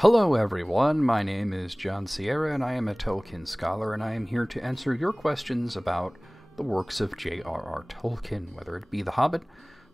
Hello, everyone. My name is John Sierra, and I am a Tolkien scholar, and I am here to answer your questions about the works of J.R.R. Tolkien, whether it be The Hobbit,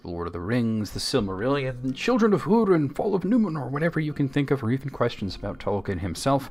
The Lord of the Rings, The Silmarillion, Children of Húrin, Fall of Numenor, whatever you can think of, or even questions about Tolkien himself.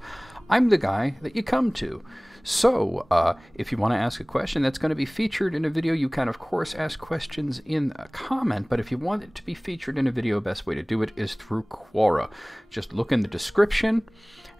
I'm the guy that you come to. So, uh, if you want to ask a question that's going to be featured in a video, you can, of course, ask questions in a comment. But if you want it to be featured in a video, best way to do it is through Quora. Just look in the description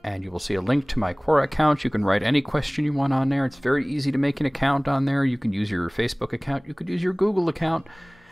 and you will see a link to my Quora account. You can write any question you want on there. It's very easy to make an account on there. You can use your Facebook account, you could use your Google account,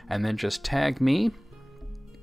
and then just tag me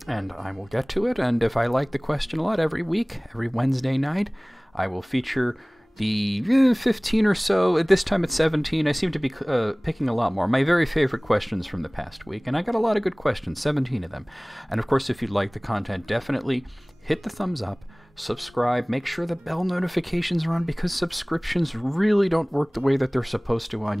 and I will get to it. And if I like the question a lot, every week, every Wednesday night, I will feature the eh, 15 or so. At this time, it's 17. I seem to be uh, picking a lot more. My very favorite questions from the past week, and I got a lot of good questions, 17 of them. And of course, if you'd like the content, definitely hit the thumbs up, subscribe, make sure the bell notifications are on because subscriptions really don't work the way that they're supposed to on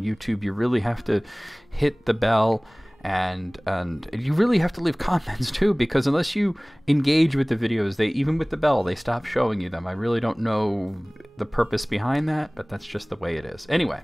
YouTube. You really have to hit the bell and and you really have to leave comments too because unless you engage with the videos they even with the bell they stop showing you them. I really don't know the purpose behind that but that's just the way it is. Anyway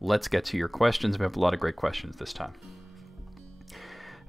let's get to your questions. We have a lot of great questions this time.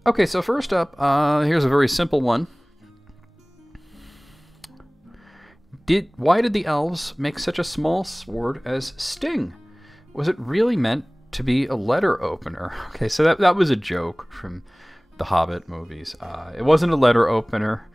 Okay so first up uh, here's a very simple one. Did why did the elves make such a small sword as sting? Was it really meant to be a letter opener. Okay, so that, that was a joke from the Hobbit movies. Uh, it wasn't a letter opener.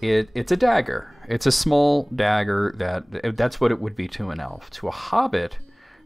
It, it's a dagger. It's a small dagger that that's what it would be to an elf. To a hobbit,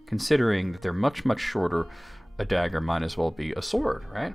considering that they're much much shorter, a dagger might as well be a sword, right?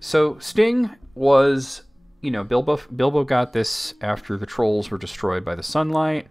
So Sting was, you know, Bilbo Bilbo got this after the trolls were destroyed by the sunlight,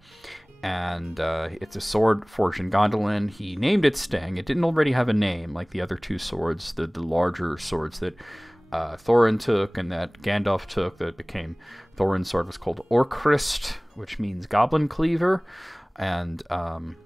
and uh, it's a sword forged in Gondolin. He named it Sting. It didn't already have a name like the other two swords, the, the larger swords that uh, Thorin took and that Gandalf took that became Thorin's sword was called Orcrist, which means goblin cleaver, and um,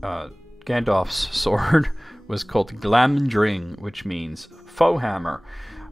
uh, Gandalf's sword was called Glamdring, which means foe hammer.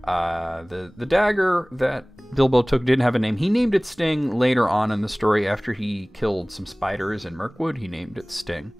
Uh, the the dagger that Bilbo took didn't have a name. He named it Sting later on in the story after he killed some spiders in Mirkwood. He named it Sting.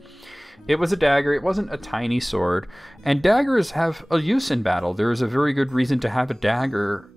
It was a dagger. It wasn't a tiny sword. And daggers have a use in battle. There is a very good reason to have a dagger,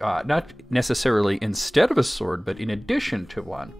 uh, not necessarily instead of a sword, but in addition to one.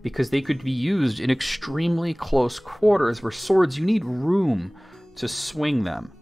Because they could be used in extremely close quarters where swords, you need room to swing them.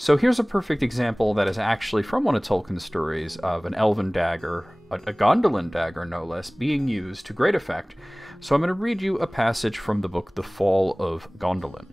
So here's a perfect example that is actually from one of Tolkien's stories of an elven dagger, a, a Gondolin dagger no less, being used to great effect. So I'm going to read you a passage from the book The Fall of Gondolin.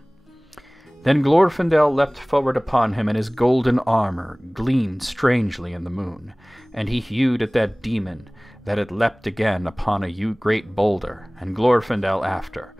Then Glorfindel leapt forward upon him, and his golden armor gleamed strangely in the moon. And he hewed at that demon, that it leapt again upon a great boulder, and Glorfindel after.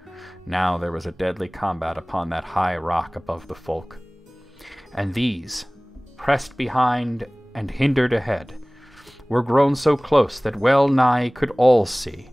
Now there was a deadly combat upon that high rock above the folk and these, pressed behind and hindered ahead, were grown so close that well nigh could all see.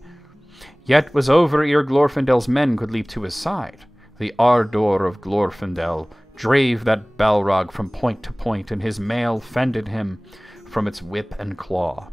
Yet was over ere Glorfindel's men could leap to his side. The ardour of Glorfindel drave that Balrog from point to point, and his mail fended him from its whip and claw.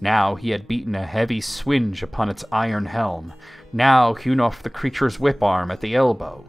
Now he had beaten a heavy swinge upon its iron helm, now hewn off the creature's whip arm at the elbow.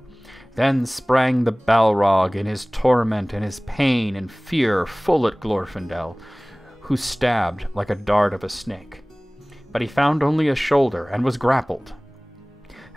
Then sprang the Balrog in his torment and his pain and fear full at Glorfindel, who stabbed like a dart of a snake. But he found only a shoulder and was grappled.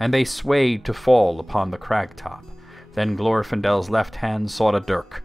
And they swayed to fall upon the crag top. Then Glorfindel's left hand sought a dirk,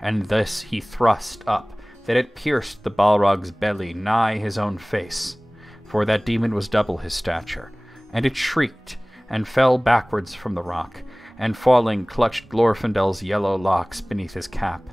and this he thrust up, that it pierced the Balrog's belly nigh his own face. For that demon was double his stature, and it shrieked and fell backwards from the rock, and falling clutched Glorfindel's yellow locks beneath his cap,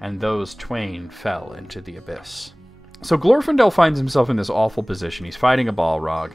and those twain fell into the abyss. So Glorfindel finds himself in this awful position. He's fighting a Balrog,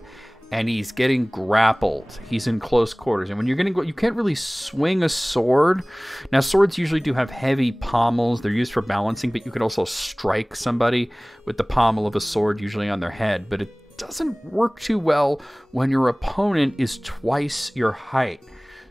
and he's getting grappled. He's in close quarters, and when you're getting, you can't really swing a sword. Now, swords usually do have heavy pommels. They're used for balancing, but you could also strike somebody with the pommel of a sword, usually on their head. But it doesn't work too well when your opponent is twice your height.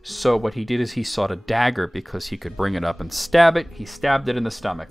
So what he did is he sought a dagger because he could bring it up and stab it. He stabbed it in the stomach.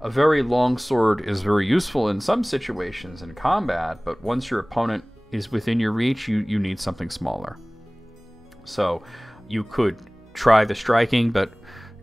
A very long sword is very useful in some situations in combat, but once your opponent is within your reach, you, you need something smaller. So you could try the striking, but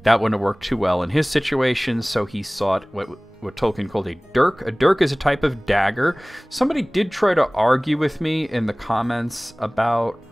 that wouldn't have worked too well in his situation, so he sought what what Tolkien called a dirk. A dirk is a type of dagger. Somebody did try to argue with me in the comments about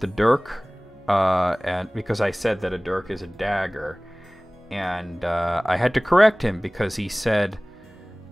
the dirk, uh, and because I said that a dirk is a dagger, and uh, I had to correct him because he said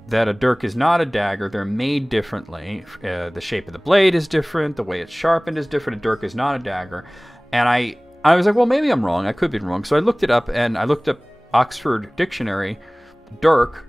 that a dirk is not a dagger. They're made differently. Uh, the shape of the blade is different. The way it's sharpened is different. A dirk is not a dagger. And I, I was like, well, maybe I'm wrong. I could be wrong. So I looked it up, and I looked up Oxford Dictionary. Dirk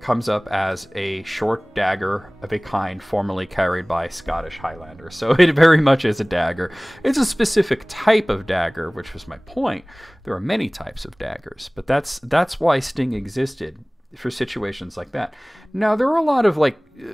comes up as a short dagger of a kind formerly carried by Scottish Highlanders. So it very much is a dagger. It's a specific type of dagger, which was my point. There are many types of daggers, but that's that's why Sting existed for situations like that. Now there are a lot of like uh,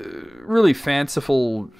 really fanciful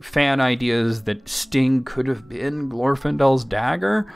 fan ideas that Sting could have been Glorfindel's dagger.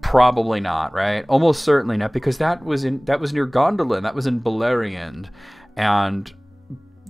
Probably not, right? Almost certainly not, because that was in that was near Gondolin, that was in Beleriand, and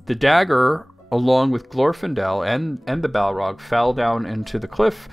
the dagger, along with Glorfindel and and the Balrog, fell down into the cliff,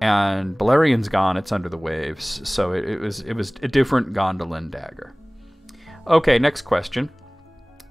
and Beleriand's gone. It's under the waves, so it, it was it was a different Gondolin dagger. Okay, next question.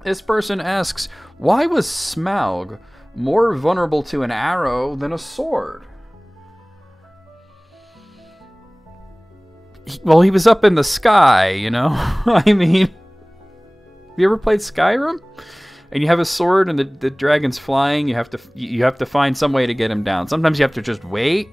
This person asks, why was Smaug more vulnerable to an arrow than a sword? He, well, he was up in the sky, you know? I mean, have you ever played Skyrim? And you have a sword and the, the dragon's flying, you have to you have to find some way to get him down. Sometimes you have to just wait,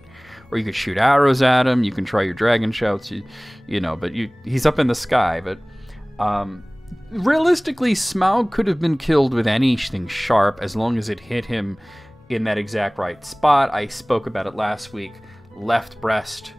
or you could shoot arrows at him, you can try your dragon shouts, you, you know, but you he's up in the sky, but um, realistically, Smaug could have been killed with anything sharp as long as it hit him in that exact right spot. I spoke about it last week. Left breast,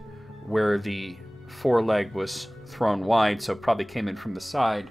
where the foreleg was thrown wide, so probably came in from the side.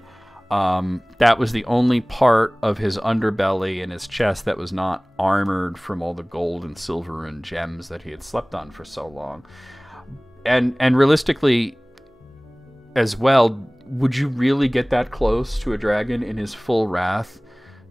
Um, that was the only part of his underbelly and his chest that was not armored from all the gold and silver and gems that he had slept on for so long. And and realistically, as well, would you really get that close to a dragon in his full wrath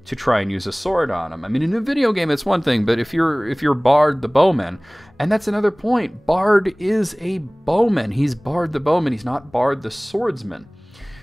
to try and use a sword on him? I mean, in a video game, it's one thing, but if you're if you're Bard the bowman, and that's another point, Bard is a bowman. He's Bard the bowman. He's not Bard the swordsman.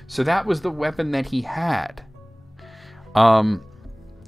So that was the weapon that he had. Um,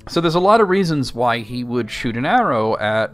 so there's a lot of reasons why he would shoot an arrow at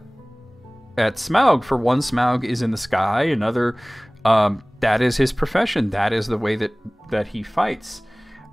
at Smaug. For one, Smaug is in the sky. Another, um, that is his profession. That is the way that that he fights.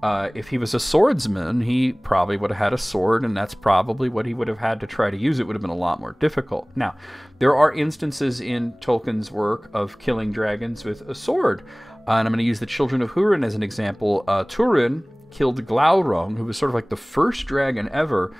Uh, if he was a swordsman, he probably would have had a sword, and that's probably what he would have had to try to use. It would have been a lot more difficult. Now, there are instances in Tolkien's work of killing dragons with a sword, uh, and I'm going to use the Children of Hurin as an example. Uh, Turin killed Glaurung, who was sort of like the first dragon ever,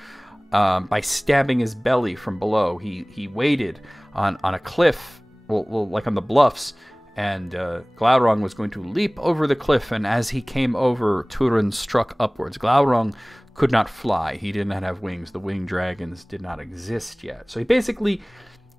um, by stabbing his belly from below. He he waited on on a cliff, well, well like on the bluffs, and uh, Glaurung was going to leap over the cliff, and as he came over, Turin struck upwards. Glaurung could not fly. He did not have wings. The winged dragons did not exist yet. So he basically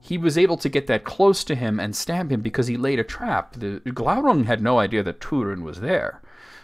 he was able to get that close to him and stab him because he laid a trap. The Glaurung had no idea that Turin was there.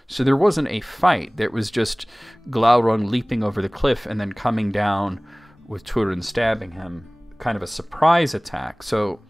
So there wasn't a fight. There was just Glaurung leaping over the cliff and then coming down with Turin stabbing him. Kind of a surprise attack. So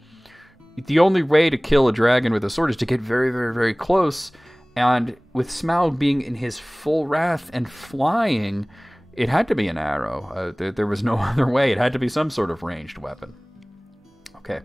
the only way to kill a dragon with a sword is to get very, very, very close. And with Smaug being in his full wrath and flying, it had to be an arrow. Uh, there, there, was no other way. It had to be some sort of ranged weapon. Okay.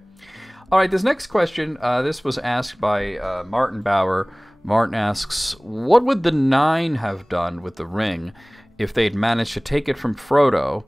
All right, this next question, uh, this was asked by uh, Martin Bauer. Martin asks, What would the Nine have done with the ring if they'd managed to take it from Frodo?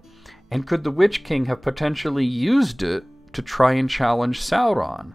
And could the Witch King have potentially used it to try and challenge Sauron.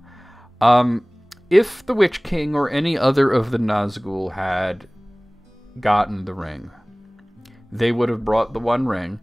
Um, if the Witch King or any other of the Nazgul had gotten the ring, they would have brought the One Ring,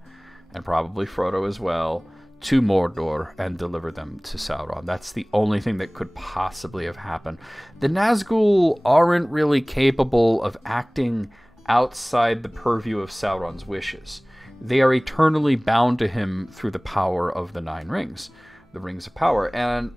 and probably Frodo as well, to Mordor and deliver them to Sauron. That's the only thing that could possibly have happened. The Nazgul aren't really capable of acting outside the purview of Sauron's wishes. They are eternally bound to him through the power of the Nine Rings the rings of power, and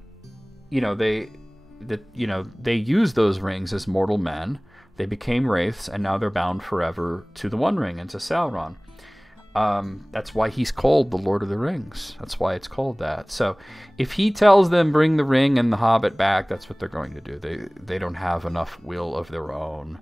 you know they that you know they use those rings as mortal men. They became wraiths, and now they're bound forever to the One Ring and to Sauron. Um, that's why he's called the Lord of the Rings. That's why it's called that. So, if he tells them bring the ring and the Hobbit back, that's what they're going to do. They they don't have enough will of their own.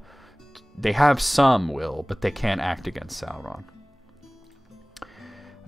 They have some will, but they can't act against Sauron.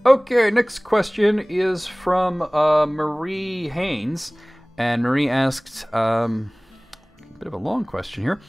Okay, next question is from uh, Marie Haynes, and Marie asked um, a bit of a long question here.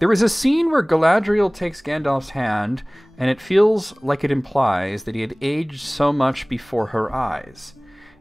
There is a scene where Galadriel takes Gandalf's hand, and it feels like it implies that he had aged so much before her eyes.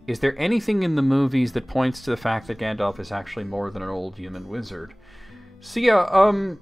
Is there anything in the movies that points to the fact that Gandalf is actually more than an old human wizard? So yeah, um,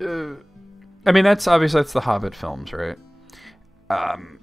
uh, I mean that's obviously that's the Hobbit films, right? Um,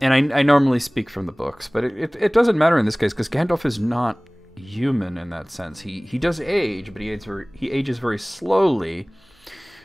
and I, I normally speak from the books, but it, it, it doesn't matter in this case because Gandalf is not human in that sense. He he does age, but he ages very, he ages very slowly.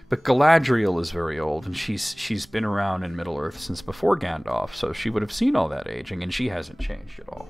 But Galadriel is very old, and she's she's been around in Middle Earth since before Gandalf, so she would have seen all that aging, and she hasn't changed at all.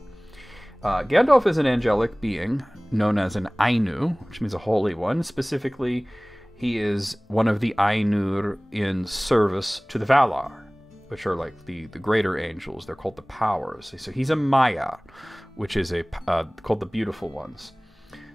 Uh, Gandalf is an angelic being known as an Ainu, which means a holy one. Specifically, he is one of the Ainur in service to the Valar, which are like the, the greater angels. They're called the powers. So he's a Maiar, which is a uh, called the Beautiful Ones.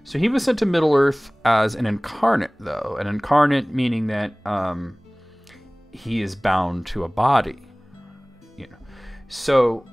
So he was sent to Middle Earth as an incarnate, though. An incarnate meaning that um, he is bound to a body. You know, so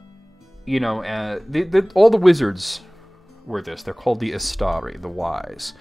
you know, uh, the, the, all the wizards were this. They're called the Istari, the wise.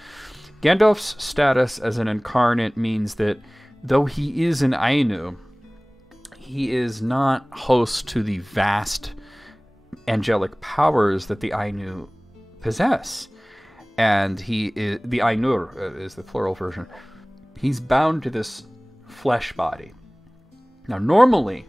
Gandalf's status as an incarnate means that though he is an Ainu, he is not host to the vast angelic powers that the Ainu possess. And he is the Ainur uh, is the plural version. He's bound to this flesh body. Now, normally,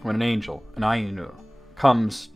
when an angel, an Ainu, comes,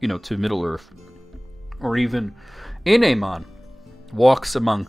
you know, to Middle Earth, or even in Aman, walks among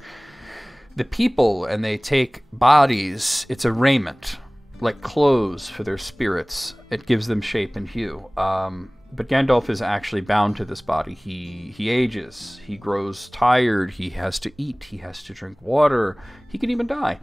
the people and they take bodies, it's a raiment, like clothes for their spirits. It gives them shape and hue. Um, but Gandalf is actually bound to this body. He he ages. He grows tired. He has to eat. He has to drink water. He can even die.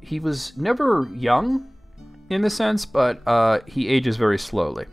He was never young, in the sense, but uh, he ages very slowly.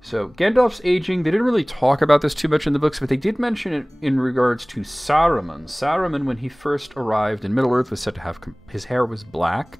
So Gandalf's aging. They didn't really talk about this too much in the books, but they did mention it in regards to Saruman. Saruman, when he first arrived in Middle Earth, was said to have his hair was black.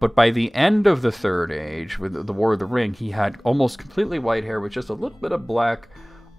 But by the end of the Third Age, with the War of the Ring, he had almost completely white hair with just a little bit of black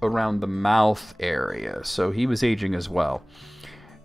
around the mouth area. So he was aging as well.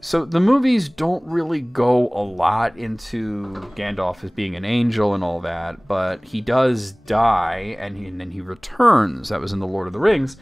So the movies don't really go a lot into Gandalf as being an angel and all that, but he does die and, he, and then he returns. That was in The Lord of the Rings.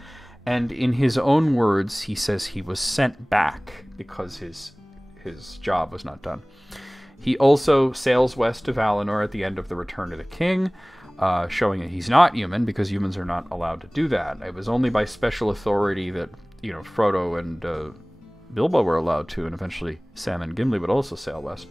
And in his own words, he says he was sent back because his his job was not done. He also sails west to Valinor at the end of the Return of the King, uh, showing that he's not human because humans are not allowed to do that. It was only by special authority that you know Frodo and uh, Bilbo were allowed to, and eventually Sam and Gimli would also sail west.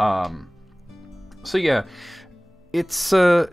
Um, so yeah, it's uh,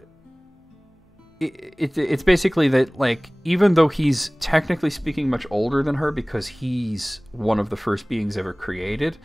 it, it, it's basically that like even though he's technically speaking much older than her because he's one of the first beings ever created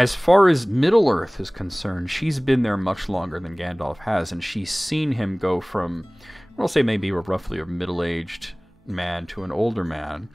as far as Middle Earth is concerned, she's been there much longer than Gandalf has, and she's seen him go from, we'll say maybe roughly a middle aged man to an older man,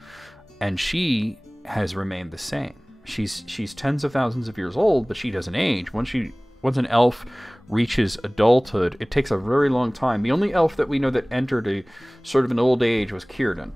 and she has remained the same. She's she's tens of thousands of years old, but she doesn't age. Once she once an elf reaches adulthood, it takes a very long time. The only elf that we know that entered a sort of an old age was Círdan.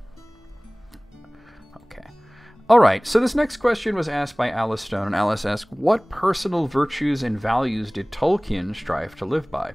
All right, so this next question was asked by Alice Stone, and Alice asked, What personal virtues and values did Tolkien strive to live by?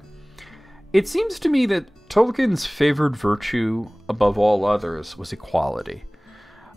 It seems to me that Tolkien's favored virtue above all others was equality.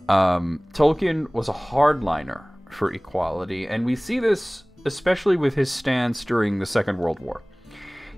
Um, Tolkien was a hardliner for equality, and we see this especially with his stance during the Second World War.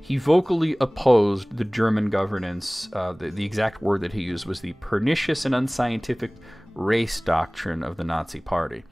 He vocally opposed the German governance. Uh, the, the exact word that he used was the pernicious and unscientific race doctrine of the Nazi Party.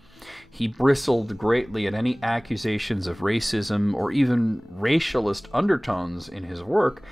He bristled greatly at any accusations of racism or even racialist undertones in his work,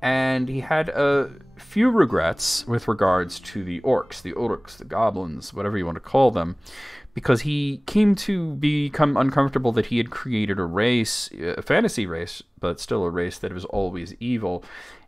and he had a few regrets with regards to the orcs, the orcs, the goblins, whatever you want to call them, because he came to become uncomfortable that he had created a race, a fantasy race, but still a race that was always evil.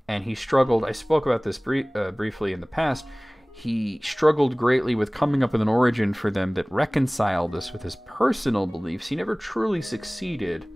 And he struggled. I spoke about this uh, briefly in the past. He struggled greatly with coming up with an origin for them that reconciled this with his personal beliefs. He never truly succeeded.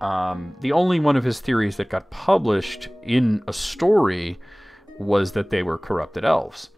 Um, the only one of his theories that got published in a story was that they were corrupted elves.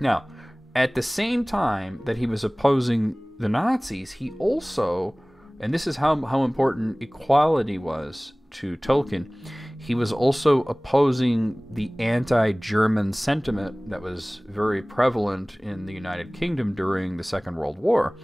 Now, at the same time that he was opposing the Nazis, he also, and this is how, how important equality was to Tolkien, he was also opposing the anti German sentiment that was very prevalent in the United Kingdom during the Second World War.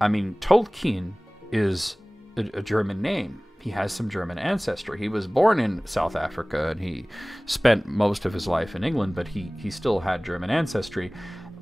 I mean, Tolkien is a, a German name he has some German ancestry. He was born in South Africa and he spent most of his life in England, but he, he still had German ancestry.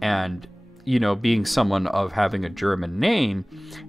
And, you know, being someone of having a German name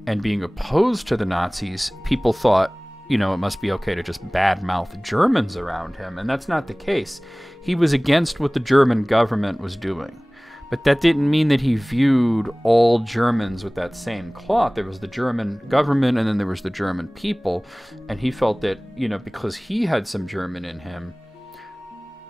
and being opposed to the Nazis, people thought, you know, it must be okay to just badmouth Germans around him. And that's not the case. He was against what the German government was doing. But that didn't mean that he viewed all Germans with that same cloth. There was the German government and then there was the German people. And he felt that, you know, because he had some German in him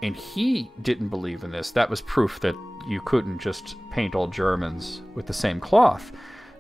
and he didn't believe in this, that was proof that you couldn't just paint all Germans with the same cloth.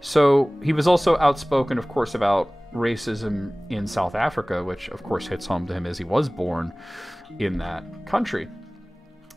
So he was also outspoken, of course, about racism in South Africa, which, of course, hits home to him as he was born in that country.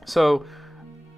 So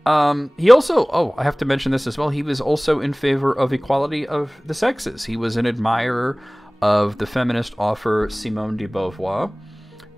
um, he also, oh, I have to mention this as well. He was also in favor of equality of the sexes. He was an admirer of the feminist author Simone de Beauvoir,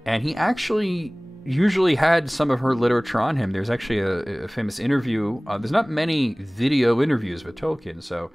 and he actually usually had some of her literature on him. There's actually a, a famous interview. Uh, there's not many video interviews with Tolkien, so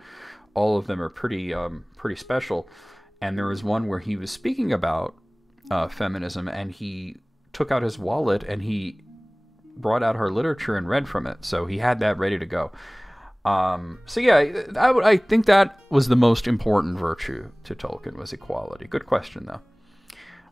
all of them are pretty um, pretty special. And there was one where he was speaking about uh, feminism, and he took out his wallet and he brought out her literature and read from it. So he had that ready to go. Um, so yeah, I, I think that was the most important virtue to Tolkien was equality. Good question though.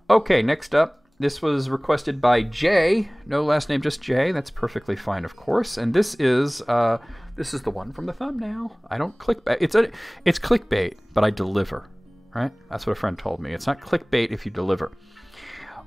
Okay, next up, this was requested by Jay. No last name, just Jay. That's perfectly fine, of course. And this is uh, this is the one from the thumbnail. I don't clickbait. It's a it's clickbait, but I deliver. Right? That's what a friend told me. It's not clickbait if you deliver.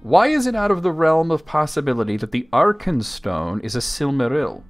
Why is it out of the realm of possibility that the Arkenstone is a Silmaril?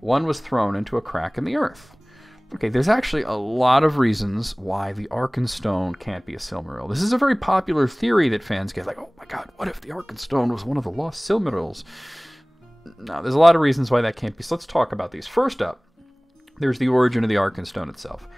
One was thrown into a crack in the earth. Okay, there's actually a lot of reasons why the Arkenstone can't be a Silmaril. This is a very popular theory that fans get like, oh my god, what if the Arkenstone was one of the lost Silmarils? Now, there's a lot of reasons why that can't be. So let's talk about these. First up, there's the origin of the Arkenstone itself.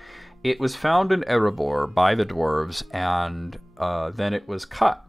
It was found in Erebor by the dwarves, and uh, then it was cut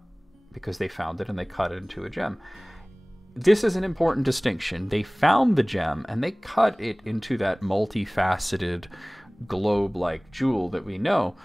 because they found it and they cut it into a gem. This is an important distinction. They found the gem and they cut it into that multifaceted globe like jewel that we know.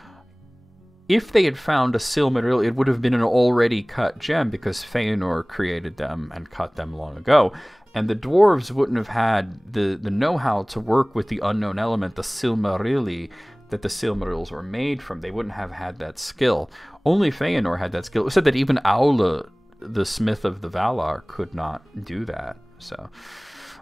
If they had found a Silmaril, it would have been an already cut gem because Feanor created them and cut them long ago. And the dwarves wouldn't have had the, the know how to work with the unknown element, the Silmarili, that the Silmarils were made from. They wouldn't have had that skill. Only Feanor had that skill. It said that even Aule, the smith of the Valar, could not do that. So,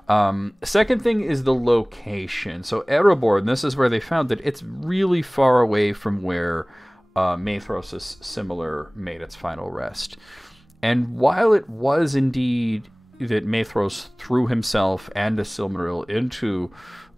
um, second thing is the location. So Erebor, this is where they found that it's really far away from where uh, Maedhros' Silmaril made its final rest. And while it was indeed that Maedhros threw himself and Silmaril into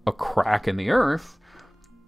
a crack in the earth,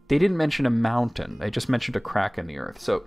they didn't mention a mountain. They just mentioned a crack in the earth. So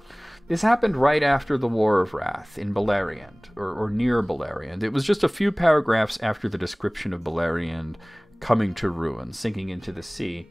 this happened right after the War of Wrath in Beleriand, or, or near Beleriand. It was just a few paragraphs after the description of Beleriand coming to ruin, sinking into the sea.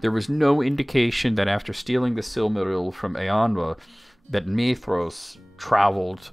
There was no indication that after stealing the Silmaril from Eonwe, that Maedhros traveled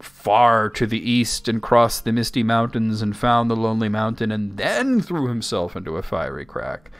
far to the east and crossed the misty mountains and found the lonely mountain and then threw himself into a fiery crack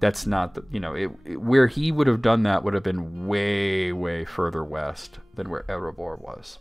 that's not the you know it, it, where he would have done that would have been way way further west than where Erebor was.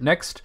Next,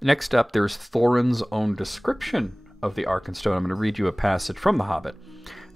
next up, there's Thorin's own description of the Arkenstone. I'm going to read you a passage from The Hobbit.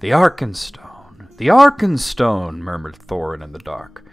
The Arkenstone, the Arkenstone, murmured Thorin in the dark,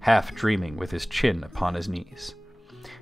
half dreaming with his chin upon his knees.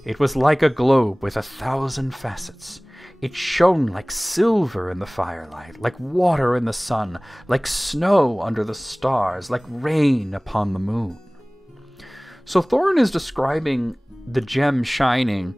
It was like a globe with a thousand facets, It shone like silver in the firelight, like water in the sun, like snow under the stars, like rain upon the moon. So Thorin is describing the gem shining,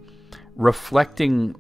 reflecting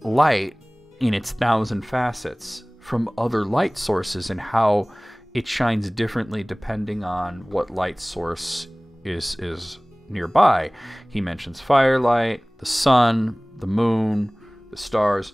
light in its thousand facets from other light sources and how it shines differently depending on what light source is is nearby. He mentions firelight, the sun, the moon, the stars.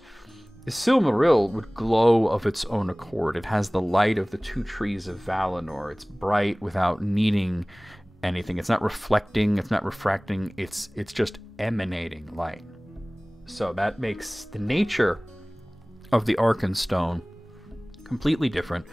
The Silmaril would glow of its own accord. It has the light of the two trees of Valinor. It's bright without needing anything. It's not reflecting, it's not refracting, it's it's just emanating light. So that makes the nature of the Arkenstone completely different.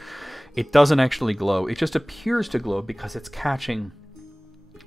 It doesn't actually glow. It just appears to glow because it's catching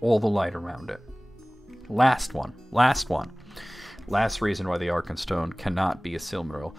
all the light around it. Last one. Last one. Last reason why the Arkenstone cannot be a Silmaril.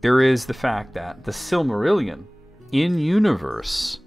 There is the fact that the Silmarillion in universe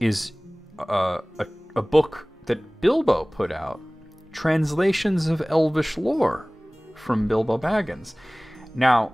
is uh, a, a book that Bilbo put out, translations of Elvish lore from Bilbo Baggins. Now,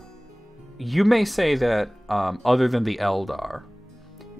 you may say that um, other than the Eldar,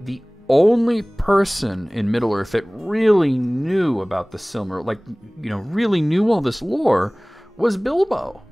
the only person in Middle Earth that really knew about the Silmaril, like you know, really knew all this lore, was Bilbo.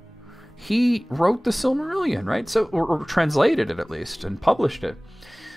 He wrote the Silmarillion, right? So, or, or translated it at least and published it.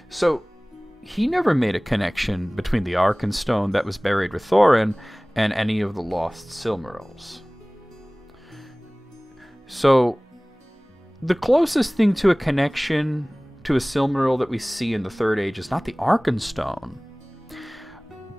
So, he never made a connection between the Arkenstone that was buried with Thorin and any of the lost Silmarils. So, the closest thing to a connection to a Silmaril that we see in the Third Age is not the Arkenstone,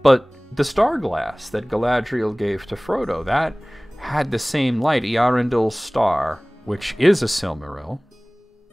but the Starglass that Galadriel gave to Frodo. That had the same light, Earendil's star, which is a Silmaril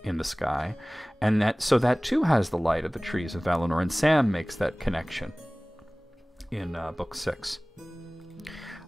in the sky, and that so that too has the light of the trees of Valinor, and Sam makes that connection in uh, Book Six.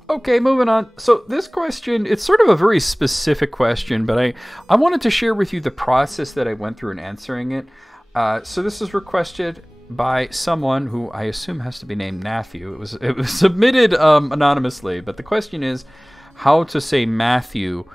Okay, moving on. So this question, it's sort of a very specific question, but I, I wanted to share with you the process that I went through in answering it. Uh, so this is requested by someone who I assume has to be named Matthew. It was it was submitted um, anonymously, but the question is how to say Matthew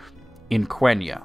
in Quenya.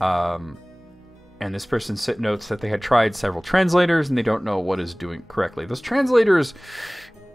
Um, and this person notes that they had tried several translators and they don't know what is doing correctly. Those translators,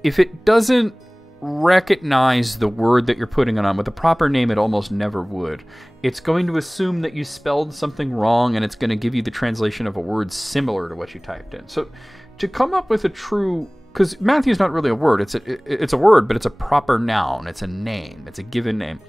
if it doesn't recognize the word that you're putting it on with a proper name, it almost never would. It's going to assume that you spelled something wrong and it's going to give you the translation of a word similar to what you typed in. So to come up with a true because Matthew's not really a word. It's a it's a word, but it's a proper noun. It's a name. It's a given name.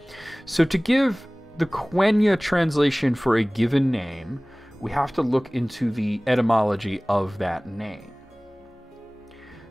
So to give the Quenya translation for a given name, we have to look into the etymology of that name.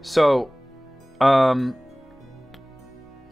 So, um,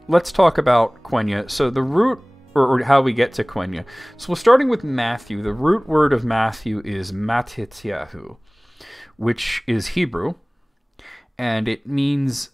let's talk about Quenya. So the root, or, or, how we get to Quenya. So we're starting with Matthew. The root word of Matthew is Matityahu, which is Hebrew, and it means,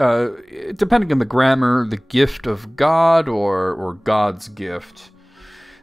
uh, depending on the grammar, the gift of God or or God's gift.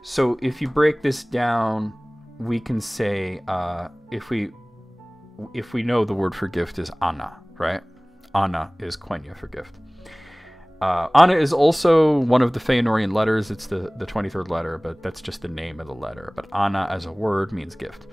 So if you break this down, we can say uh, if we if we know the word for gift is Anna, right? Anna is Quenya for gift. Uh, Anna is also one of the Feanorian letters. It's the, the 23rd letter, but that's just the name of the letter. But Anna as a word means gift.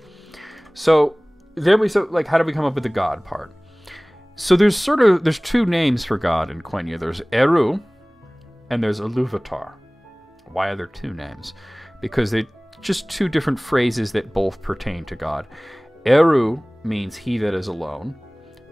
So then we so like how do we come up with the God part? So there's sort of there's two names for God in Quenya. There's Eru and there's Iluvatar. Why are there two names? Because they're just two different phrases that both pertain to God. Eru means he that is alone.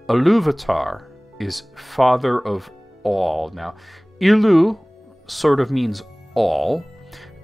Iluvatar is father of all. Now, ilu sort of means all.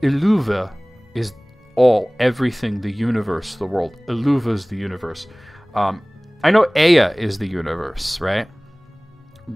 Iluva is all, everything, the universe, the world. Iluva is the universe. Um, I know Eä is the universe, right?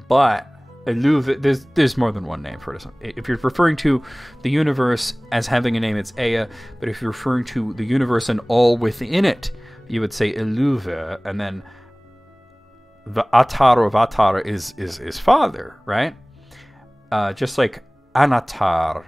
But Iluva, there's, there's more than one name for it. If you're referring to the universe as having a name, it's Eä. But if you're referring to the universe and all within it, you would say Iluva, and then the Atar of Atar is is is father, right? Uh, just like Annatar,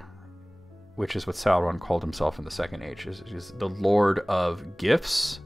which is what Sauron called himself in the Second Age, is, is the Lord of Gifts.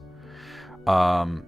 Um,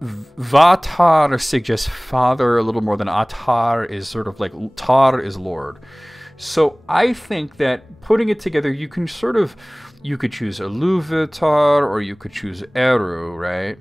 Vatar suggests father a little more than Atar is sort of like Tar is Lord. So I think that putting it together, you can sort of you could choose Iluvatar or you could choose Eru, right?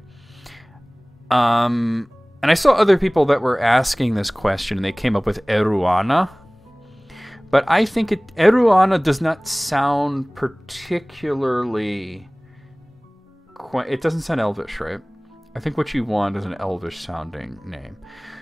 Um, and I saw other people that were asking this question and they came up with Eruana. But I think it Eruana does not sound particularly it doesn't sound elvish, right? I think what you want is an elvish sounding name.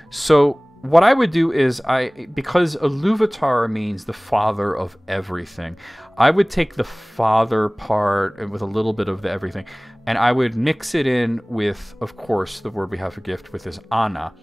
So what I would do is I because Iluvatar means the father of everything. I would take the father part with a little bit of the everything, and I would mix it in with, of course, the word we have for gift with is Ana.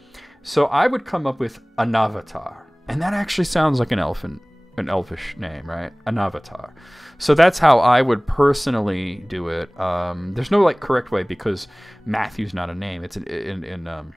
So I would come up with Anavatar, and that actually sounds like an elfin, an elfish name, right? Anavatar. So that's how I would personally do it. Um, there's no like correct way because Matthew's not a name. It's in in in um,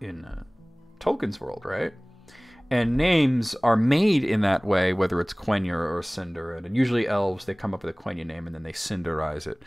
in uh, Tolkien's world, right? And names are made in that way, whether it's Quenya or Sindar. And usually elves, they come up with a Quenya name and then they Sindarize it.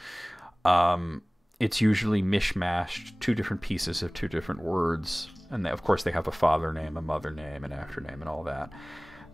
Um, it's usually mishmashed, two different pieces of two different words. And they, of course, they have a father name, a mother name, an after name, and all that.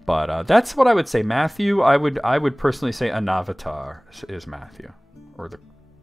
But uh, that's what I would say. Matthew, I would I would personally say Anavatar is Matthew, or the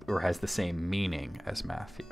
or has the same meaning as Matthew.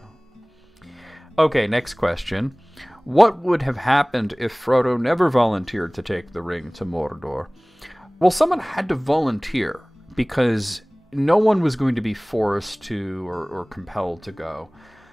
Okay, next question. What would have happened if Frodo never volunteered to take the ring to Mordor? Well, someone had to volunteer because no one was going to be forced to or, or compelled to go.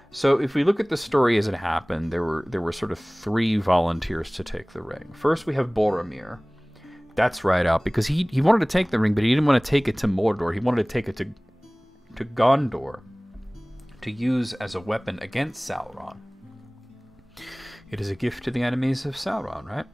So if we look at the story as it happened, there were there were sort of three volunteers to take the ring. First, we have Boromir. That's right out because he he wanted to take the ring, but he didn't want to take it to Mordor. He wanted to take it to to Gondor to use as a weapon against Sauron. It is a gift to the enemies of Sauron, right?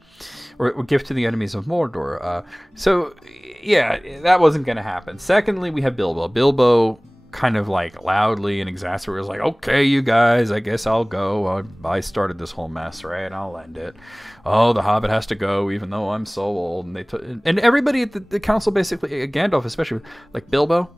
Or a gift to the enemies of Mordor. Uh, so, yeah, that wasn't going to happen. Secondly, we have Bilbo. Bilbo kind of like loudly and exasperated was like, okay, you guys, I guess I'll go. I started this whole mess, right? I'll end it. Oh, the Hobbit has to go, even though I'm so old. And they and everybody at the, the council, basically, uh, Gandalf especially, like Bilbo,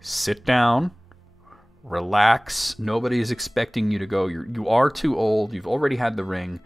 sit down, relax. Nobody is expecting you to go. You're, you are too old. You've already had the ring.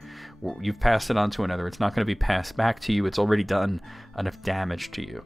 You've passed it on to another. It's not going to be passed back to you. It's already done enough damage to you.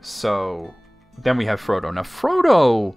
So then we have Frodo. Now, Frodo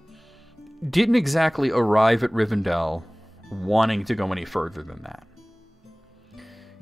didn't exactly arrive at Rivendell wanting to go any further than that.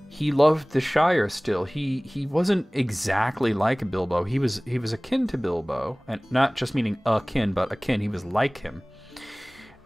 He loved the Shire still. He he wasn't exactly like Bilbo. He was he was akin to Bilbo, and not just meaning akin, but akin. He was like him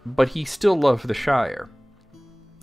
but he still loved the Shire,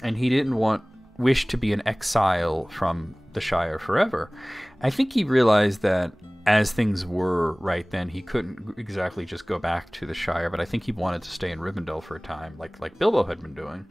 and he didn't want wish to be an exile from the Shire forever. I think he realized that as things were right then, he couldn't exactly just go back to the Shire, but I think he wanted to stay in Rivendell for a time, like like Bilbo had been doing.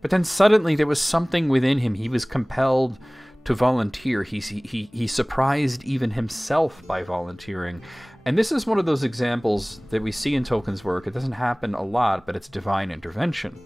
But then suddenly there was something within him. He was compelled to volunteer. He, he, he surprised even himself by volunteering. And this is one of those examples that we see in Tolkien's work. It doesn't happen a lot, but it's divine intervention.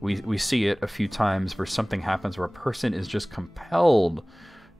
We, we see it a few times where something happens where a person is just compelled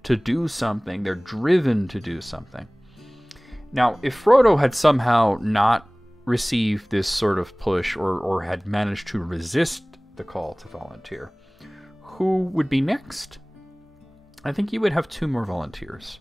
to do something, they're driven to do something. Now, if Frodo had somehow not received this sort of push or, or had managed to resist the call to volunteer, who would be next? I think you would have two more volunteers.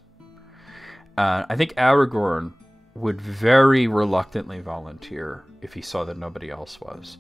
Uh, I think Aragorn would very reluctantly volunteer if he saw that nobody else was.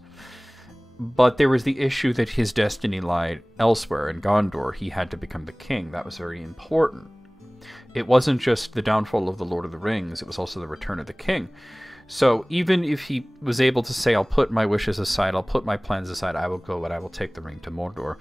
But there was the issue that his destiny lied elsewhere in Gondor. He had to become the king. That was very important. It wasn't just the downfall of the Lord of the Rings, it was also the return of the king. So even if he was able to say, I'll put my wishes aside, I'll put my plans aside, I will go, but I will take the ring to Mordor,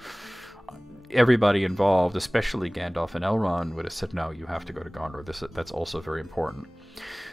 everybody involved, especially Gandalf and Elrond, would have said, "No, you have to go to Gondor. This that's also very important."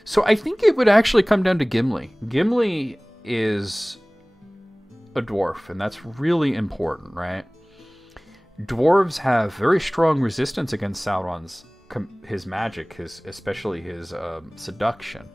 So I think it would actually come down to Gimli. Gimli is a dwarf, and that's really important, right? Dwarves have very strong resistance against Sauron's his magic, his especially his um, seduction.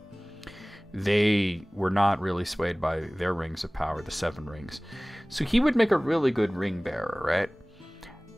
They were not really swayed by their rings of power, the seven rings. So he would make a really good ring bearer, right?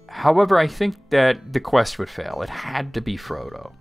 However, I think that the quest would fail. It had to be Frodo.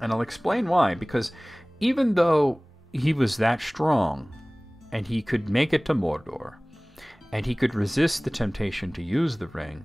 And I'll explain why. Because even though he was that strong, and he could make it to Mordor, and he could resist the temptation to use the ring,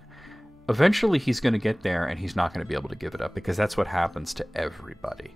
eventually he's going to get there and he's not going to be able to give it up because that's what happens to everybody.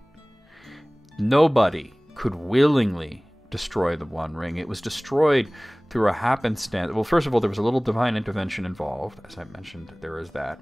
Nobody could willingly destroy the One Ring. It was destroyed through a happenstance. Well, first of all, there was a little divine intervention involved, as I mentioned. There is that,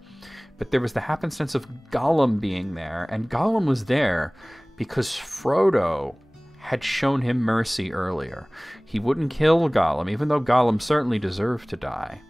but there was the happenstance of Gollum being there, and Gollum was there because Frodo had shown him mercy earlier. He wouldn't kill Gollum, even though Gollum certainly deserved to die.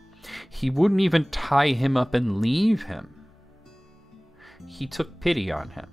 He wouldn't even tie him up and leave him. He took pity on him.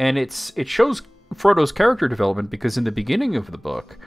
And it's it shows Frodo's character development because in the beginning of the book,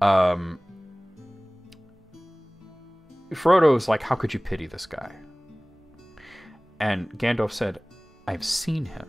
um, Frodo's like, How could you pity this guy? And Gandalf said, I've seen him.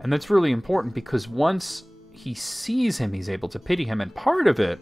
And that's really important because once he sees him, he's able to pity him. And part of it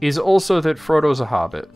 is also that Frodo's a hobbit.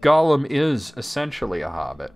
Gollum is essentially a hobbit.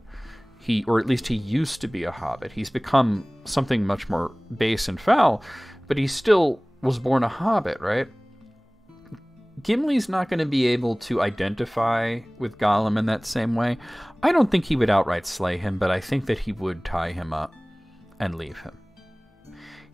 He, or at least he used to be a hobbit. He's become something much more base and foul, but he still was born a hobbit, right? Gimli's not going to be able to identify with Gollum in that same way. I don't think he would outright slay him, but I think that he would tie him up and leave him.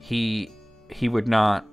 He he would not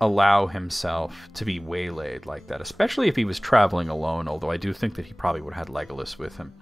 allow himself to be waylaid like that, especially if he was traveling alone, although I do think that he probably would have had Legolas with him.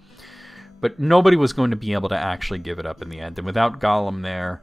But nobody was going to be able to actually give it up in the end, and without Gollum there,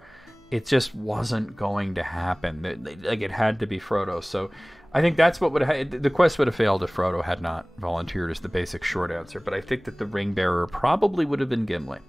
it just wasn't going to happen. Like it had to be Frodo. So I think that's what would have the quest would have failed if Frodo had not volunteered as the basic short answer. But I think that the ring bearer probably would have been Gimli.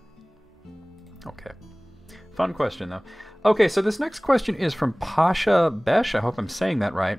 Okay, fun question though. Okay, so this next question is from Pasha Besh. I hope I'm saying that right.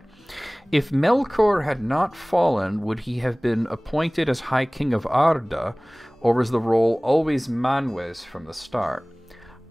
If Melkor had not fallen, would he have been appointed as High King of Arda, or was the role always Manwë's from the start?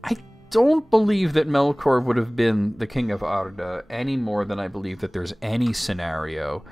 I don't believe that Melkor would have been the king of Arda any more than I believe that there's any scenario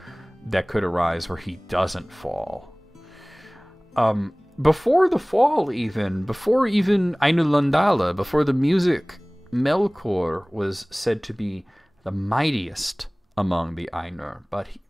that could arise where he doesn't fall. Um, before the fall, even before even Ainulindalë, before the music, Melkor was said to be the mightiest among the Ainur, but he,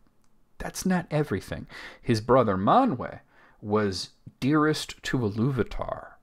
that's not everything. His brother Manwë was dearest to Iluvatar.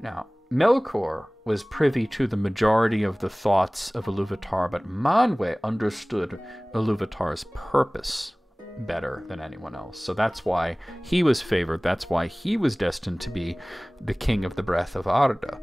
Now, Melkor was privy to the majority of the thoughts of Iluvatar, but Manwë understood Iluvatar's purpose better than anyone else. So that's why he was favored. That's why he was destined to be the king of the breath of Arda.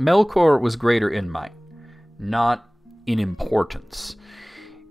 Melkor was greater in might, not in importance.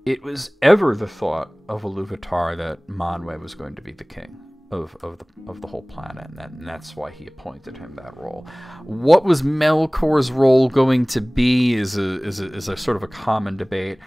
It was ever the thought of Iluvatar that Manwë was going to be the king of, of the of the whole planet, and, that, and that's why he appointed him that role. What was Melkor's role going to be is a, is a, is a sort of a common debate.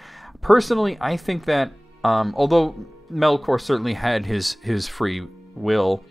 Personally, I think that um, although Melkor certainly had his his free will,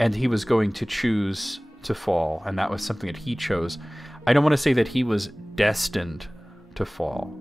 and he was going to choose to fall, and that was something that he chose. I don't want to say that he was destined to fall,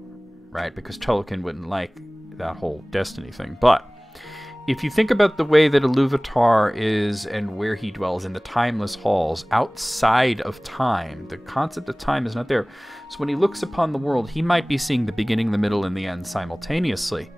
right? Because Tolkien wouldn't like that whole destiny thing, but if you think about the way that Iluvatar is and where he dwells in the timeless halls, outside of time, the concept of time is not there. So when he looks upon the world, he might be seeing the beginning, the middle, and the end simultaneously.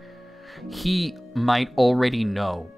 He might already know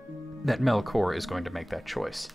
that Melkor is going to make that choice.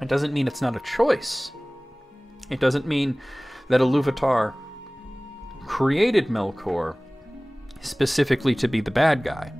It doesn't mean it's not a choice. It doesn't mean that Iluvatar created Melkor specifically to be the bad guy.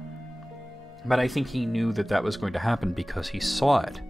But I think he knew that that was going to happen because he saw it.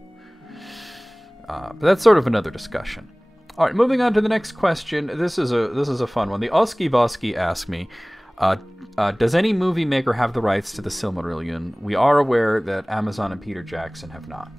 Uh, but that's sort of another discussion. All right, moving on to the next question. This is a this is a fun one. The Oski Bosky asked me, uh, uh, "Does any movie maker have the rights to the Silmarillion?" We are aware that Amazon and Peter Jackson have not.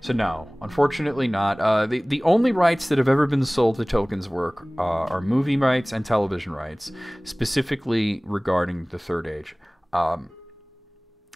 So no, unfortunately not. Uh, the the only rights that have ever been sold to Tolkien's work uh, are movie rights and television rights, specifically regarding the Third Age. Um,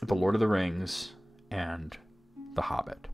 the Lord of the Rings, and The Hobbit.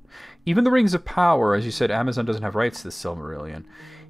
Even the Rings of Power, as you said, Amazon doesn't have rights to the Silmarillion.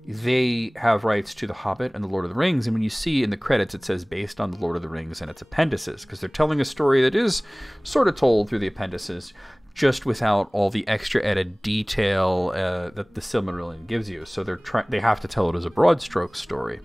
They have rights to The Hobbit and The Lord of the Rings, and when you see in the credits it says based on The Lord of the Rings and its appendices, because they're telling a story that is sort of told through the appendices, just without all the extra added detail uh, that the Silmarillion gives you. So they're try- they have to tell it as a broad stroke story.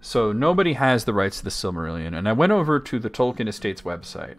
So nobody has the rights to the Silmarillion, and I went over to the Tolkien Estates website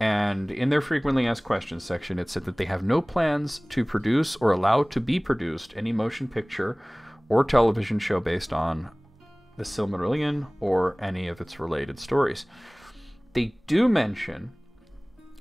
and in their frequently asked questions section, it said that they have no plans to produce or allow to be produced any motion picture or television show based on the Silmarillion or any of its related stories. They do mention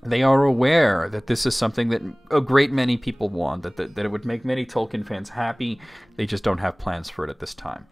they are aware that this is something that a great many people want, that, that, that it would make many Tolkien fans happy. They just don't have plans for it at this time.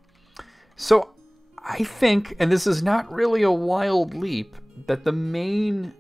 So I think, and this is not really a wild leap, that the main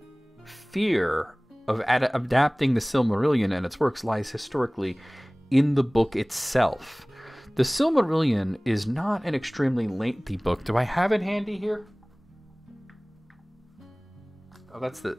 fear of ad- adapting the Silmarillion and its works lies historically in the book itself. The Silmarillion is not an extremely lengthy book. Do I have it handy here? Oh, that's the.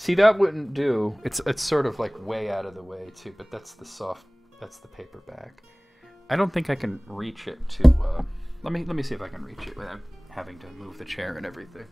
See, that wouldn't do. It's it's sort of like way out of the way too, but that's the soft. That's the paperback. I don't think I can reach it to. Uh, let me let me see if I can reach it without having to move the chair and everything.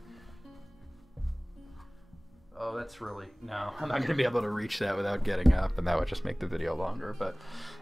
Oh, that's really no. I'm not going to be able to reach that without getting up, and that would just make the video longer. But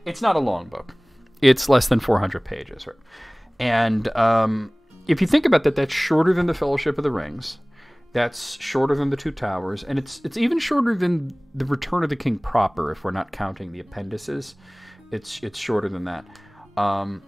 it's not a long book. It's less than 400 pages, right? And um, if you think about that, that's shorter than the Fellowship of the Rings. That's shorter than the Two Towers, and it's it's even shorter than the Return of the King proper, if we're not counting the appendices. It's it's shorter than that. Um,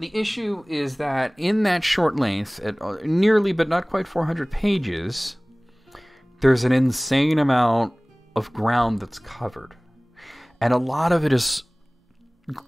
the issue is that in that short length, at uh, nearly but not quite 400 pages, there's an insane amount of ground that's covered. And a lot of it is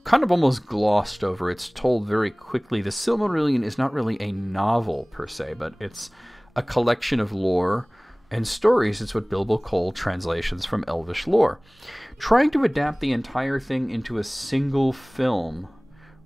kind of almost glossed over. It's told very quickly. The Silmarillion is not really a novel per se, but it's a collection of lore and stories. It's what Bilbo called translations from Elvish lore. Trying to adapt the entire thing into a single film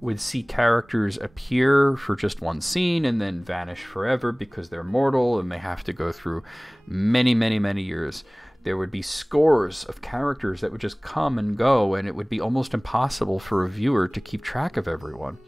would see characters appear for just one scene and then vanish forever because they're mortal and they have to go through many, many, many years. There would be scores of characters that would just come and go, and it would be almost impossible for a viewer to keep track of everyone.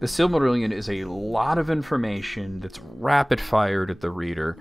The Silmarillion is a lot of information that's rapid fired at the reader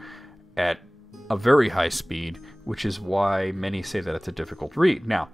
at a very high speed, which is why many say that it's a difficult read. Now,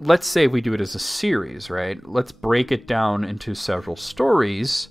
let's say we do it as a series, right? Let's break it down into several stories.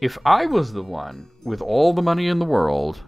If I was the one with all the money in the world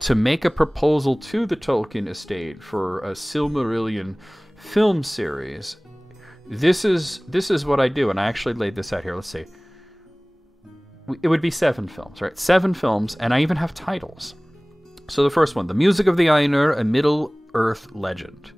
to make a proposal to the Tolkien estate for a Silmarillion film series, this is this is what I do, and I actually laid this out here. Let's see. It would be seven films, right? Seven films, and I even have titles. So the first one, The Music of the Ainur, a Middle Earth Legend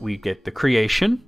we get the creation,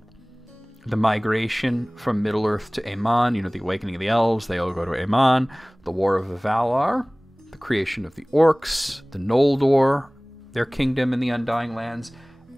the migration from Middle Earth to Aman, you know, the awakening of the elves, they all go to Aman, the War of the Valar, the creation of the orcs, the Noldor, their kingdom in the Undying Lands,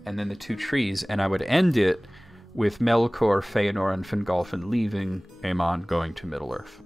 and then the two trees. And I would end it with Melkor, Feanor, and Fingolfin leaving Aman, going to Middle Earth.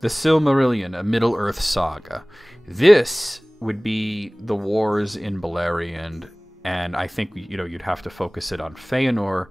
The Silmarillion, a Middle Earth saga. This would be the wars in Beleriand and I think you know you'd have to focus it on Feanor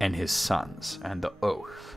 and his sons and the oath.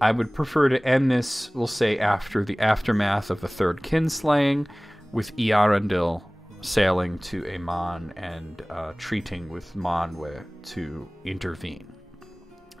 I would prefer to end this, we'll say, after the aftermath of the third kinslaying, with Earendil sailing to Aman and uh, treating with Manwë to intervene.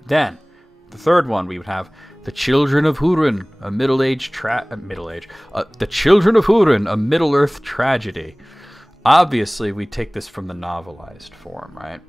Then, the third one, we would have the Children of Hurin, a middle-age tra- uh, middle-age, uh, the Children of Hurin, a Middle-earth tragedy, Obviously, we take this from the novelized form, right?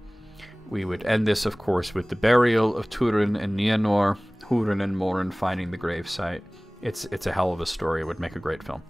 We would end this, of course, with the burial of Turin and Nienor, Hurin and Morwen finding the gravesite. It's it's a hell of a story. It would make a great film.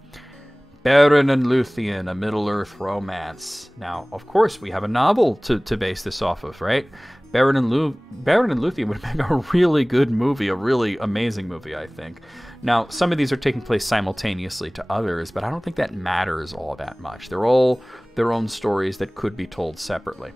Beren and Luthien, a Middle Earth romance. Now, of course, we have a novel to, to base this off of, right? Beren and, Lu- Beren and Luthien would make a really good movie, a really amazing movie, I think. Now, some of these are taking place simultaneously to others, but I don't think that matters all that much. They're all their own stories that could be told separately.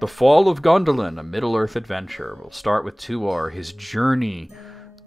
The Fall of Gondolin, a Middle Earth adventure. We'll start with Tuor, his journey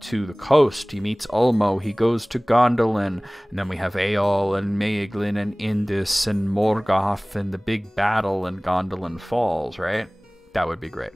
to the coast. He meets Ulmo, he goes to Gondolin, and then we have Eol and Maeglin and Indis and Morgoth and the big battle and Gondolin Falls, right? That would be great.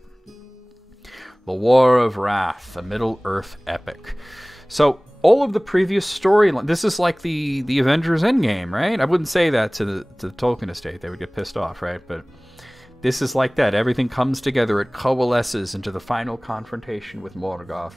The War of Wrath, a Middle Earth epic. So all of the previous storyline. This is like the the Avengers Endgame, right? I wouldn't say that to the to the Tolkien estate; they would get pissed off, right? But this is like that. Everything comes together. It coalesces into the final confrontation with Morgoth,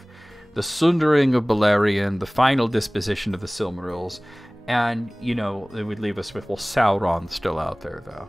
the sundering of Beleriand, the final disposition of the Silmarils, and you know it would leave us with well, Sauron's still out there though.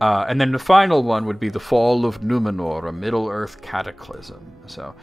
Uh, and then the final one would be the fall of Numenor, a Middle Earth cataclysm. So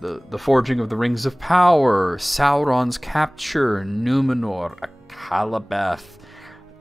the, the forging of the Rings of Power, Sauron's capture, Numenor, Akallabeth,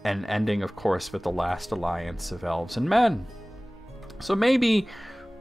and ending, of course, with the last alliance of elves and men. So maybe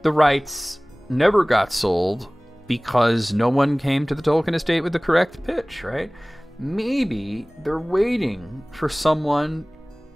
the rights never got sold because no one came to the Tolkien estate with the correct pitch, right? Maybe they're waiting for someone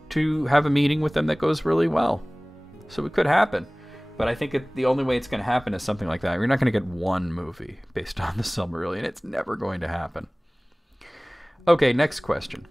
to have a meeting with them that goes really well. So it could happen. But I think it, the only way it's going to happen is something like that. You're not going to get one movie based on the Silmarillion. It's never going to happen. Okay, next question.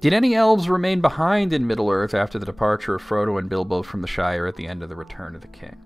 Did any elves remain behind in Middle Earth after the departure of Frodo and Bilbo from the Shire at the end of the Return of the King?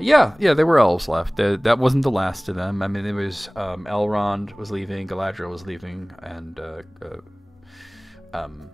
Yeah, yeah, there were elves left. that wasn't the last of them. I mean, it was um, Elrond was leaving, Galadriel was leaving, and uh, uh, um,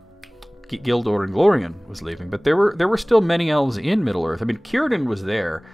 Gildor Inglorion was leaving. But there were there were still many elves in Middle Earth. I mean, Círdan was there,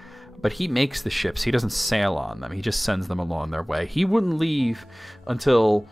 but he makes the ships. He doesn't sail on them. He just sends them along their way. He wouldn't leave until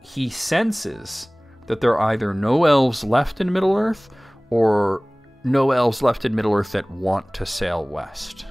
he senses that there are either no elves left in Middle Earth or no elves left in Middle Earth that want to sail west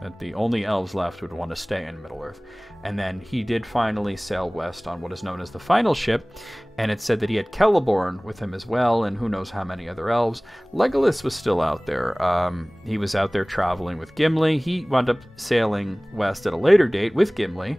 that the only elves left would want to stay in Middle Earth. And then he did finally sail west on what is known as the final ship, and it said that he had Celeborn with him as well, and who knows how many other elves. Legolas was still out there. Um, he was out there traveling with Gimli. He wound up sailing west at a later date with Gimli.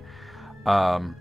Um,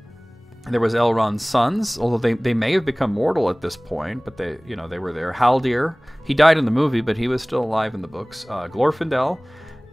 there was Elrond's sons, although they, they may have become mortal at this point, but they you know they were there. Haldir, he died in the movie, but he was still alive in the books. Uh, Glorfindel,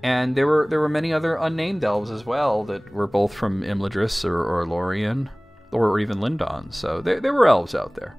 and there were there were many other unnamed elves as well that were both from Imladris or, or Lorien, or even Lindon. So there, there were elves out there.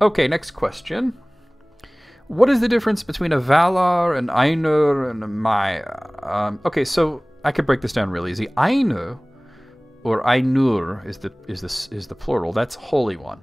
Okay, next question. What is the difference between a Valar, an Ainur, and a Maiar? Um, okay, so I could break this down real easy. Ainu, or Ainur, is the is this is the plural. That's Holy One,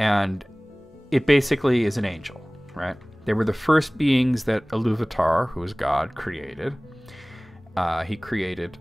and it basically is an angel, right? They were the first beings that Iluvatar, who is God, created. Uh, he created,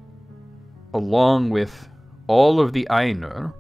along with all of the Ainur,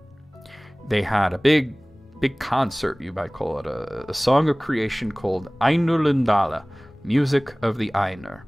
they had a big, big concert, you might call it, a, a song of creation called Ainulindalë, Music of the Ainur.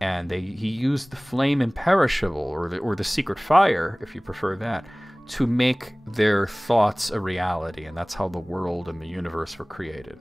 And they, he used the flame imperishable, or the, or the secret fire, if you prefer that, to make their thoughts a reality. And that's how the world and the universe were created.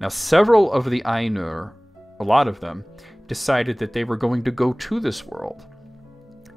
Now, several of the Ainur, a lot of them, decided that they were going to go to this world.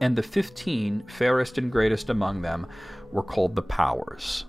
And the 15, fairest and greatest among them, were called the Powers,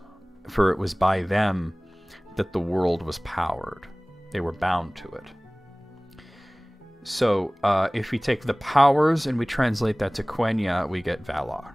for it was by them that the world was powered. They were bound to it. So, uh, if we take the powers and we translate that to Quenya, we get Valar.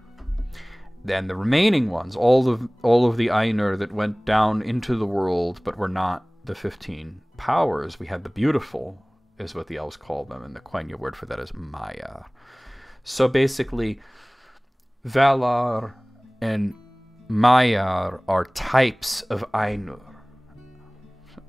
Then the remaining ones, all of all of the Ainur that went down into the world but were not the 15 powers, we had the beautiful, is what the elves call them, and the Quenya word for that is Maia. So basically, Valar and Maiar are types of Ainur.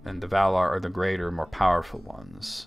And the Valar are the greater, more powerful ones,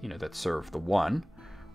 you know, that serve the One,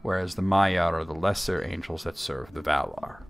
whereas the Maiar are the lesser angels that serve the Valar.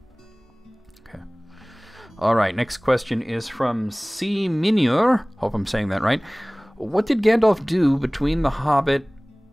All right, next question is from C. Minur. Hope I'm saying that right. What did Gandalf do between the Hobbit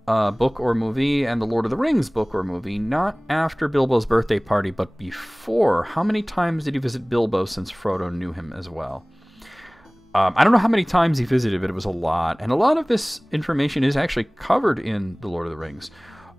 uh, book or movie and the Lord of the Rings book or movie? Not after Bilbo's birthday party, but before. How many times did he visit Bilbo since Frodo knew him as well? Um, I don't know how many times he visited, but it was a lot. And a lot of this information is actually covered in The Lord of the Rings.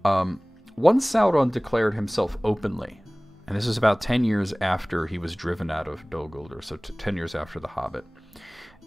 Um, once Sauron declared himself openly and this is about 10 years after he was driven out of Dol Guldur, so t- 10 years after The Hobbit.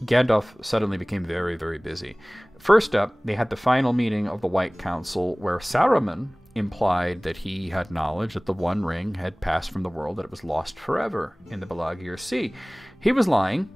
Gandalf suddenly became very, very busy. First up, they had the final meeting of the White Council where Saruman implied that he had knowledge that the One Ring had passed from the world, that it was lost forever in the Belegaer Sea. He was lying.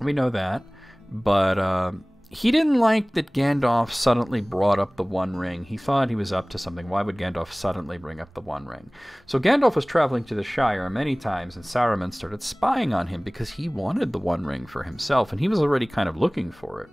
We know that. But uh, he didn't like that Gandalf suddenly brought up the One Ring. He thought he was up to something. Why would Gandalf suddenly bring up the One Ring? So Gandalf was traveling to the Shire many times, and Saruman started spying on him because he wanted the One Ring for himself, and he was already kind of looking for it.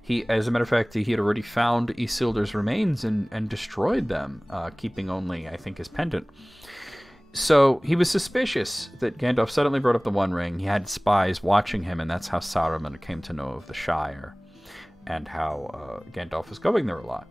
He, as a matter of fact, he had already found Isildur's remains and, and destroyed them, uh, keeping only, I think, his pendant. So he was suspicious that Gandalf suddenly brought up the One Ring. He had spies watching him, and that's how Saruman came to know of the Shire and how uh, Gandalf was going there a lot.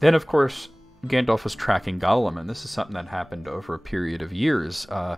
Then, of course, Gandalf was tracking Gollum, and this is something that happened over a period of years. Uh,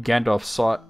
Gandalf sought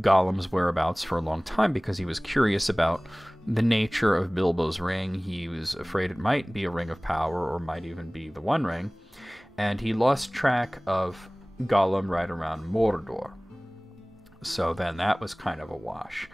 Gollum's whereabouts for a long time because he was curious about the nature of Bilbo's ring. He was afraid it might be a ring of power or might even be the One Ring. And he lost track of Gollum right around Mordor. So then that was kind of a wash.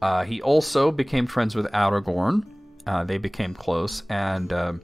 Uh, he also became friends with Aragorn. Uh, they became close. And um,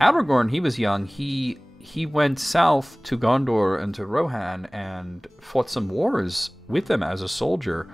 Aragorn, he was young. He he went south to Gondor and to Rohan and fought some wars with them as a soldier,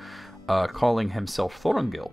uh, calling himself Thorongil.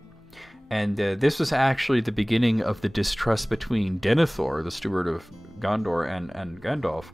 And uh, this was actually the beginning of the distrust between Denethor, the steward of Gondor, and, and Gandalf,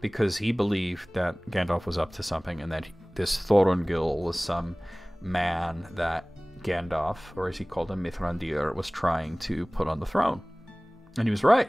because he believed that Gandalf was up to something and that this Thorongil was some man that Gandalf, or as he called him, Mithrandir, was trying to put on the throne. And he was right.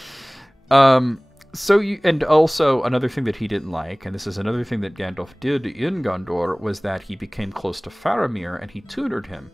um, so you, and also another thing that he didn't like, and this is another thing that Gandalf did in Gondor, was that he became close to Faramir and he tutored him.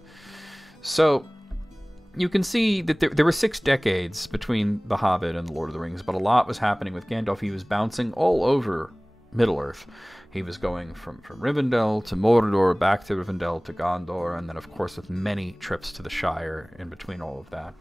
So you can see that there, there were six decades between The Hobbit and The Lord of the Rings, but a lot was happening with Gandalf. He was bouncing all over Middle Earth. He was going from, from Rivendell to Mordor, back to Rivendell to Gondor, and then, of course, with many trips to the Shire in between all of that.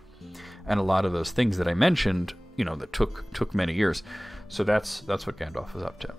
And a lot of those things that I mentioned you know that took took many years. So that's that's what Gandalf was up to.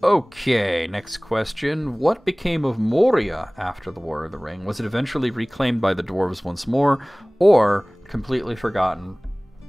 Okay, next question. What became of Moria after the War of the Ring? Was it eventually reclaimed by the dwarves once more, or completely forgotten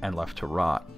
and left to rot?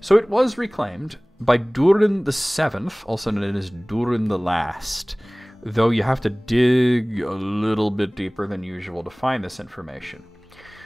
So it was reclaimed by Durin the Seventh, also known as Durin the Last, though you have to dig a little bit deeper than usual to find this information.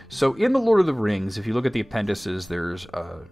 So in the Lord of the Rings, if you look at the appendices, there's uh,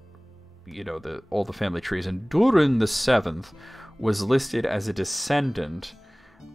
you know the all the family trees, and Durin the Seventh was listed as a descendant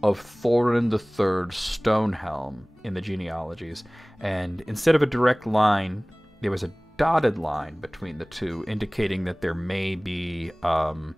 of Thorin the Third Stonehelm in the genealogies, and instead of a direct line, there was a dotted line between the two, indicating that there may be um,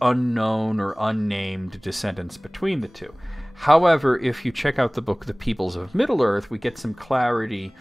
unknown or unnamed descendants between the two. However, if you check out the book The Peoples of Middle Earth, we get some clarity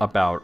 about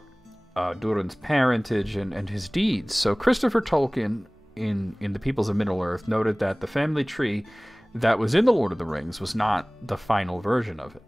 uh, Durin's parentage and, and his deeds. So Christopher Tolkien in, in The Peoples of Middle Earth noted that the family tree that was in The Lord of the Rings was not the final version of it.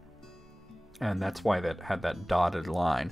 And that's why that had that dotted line.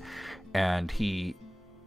And he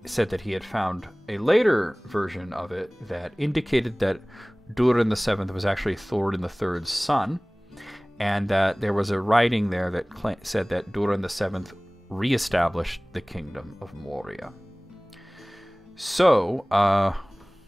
said that he had found a later version of it that indicated that Durin the Seventh was actually Thorin the Third's son and that there was a writing there that said that Durin the Seventh reestablished the kingdom of Moria. So uh,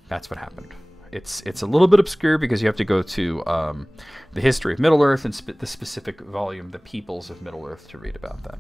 that's what happened. It's it's a little bit obscure because you have to go to um, the history of Middle Earth and the specific volume, the Peoples of Middle Earth, to read about that.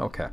Okay.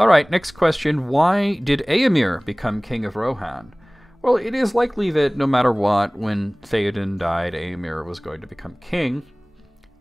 All right. Next question: Why did Eomer become king of Rohan? Well, it is likely that no matter what, when Theoden died, Eomer was going to become king.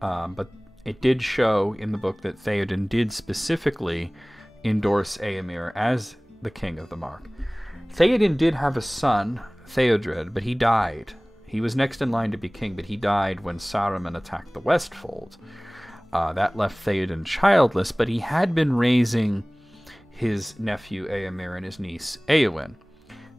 Um, but it did show in the book that Theoden did specifically endorse Eomer as the king of the Mark. Theoden did have a son, Theodred, but he died. He was next in line to be king, but he died when Saruman attacked the Westfold. Uh, that left Theoden childless, but he had been raising his nephew Eomer and his niece Eowyn.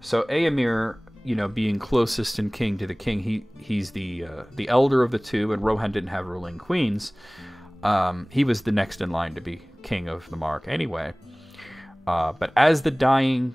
So Eomer, you know, being closest in king to the king, he he's the uh, the elder of the two, and Rohan didn't have ruling queens. Um, he was the next in line to be king of the Mark anyway. Uh, but as the dying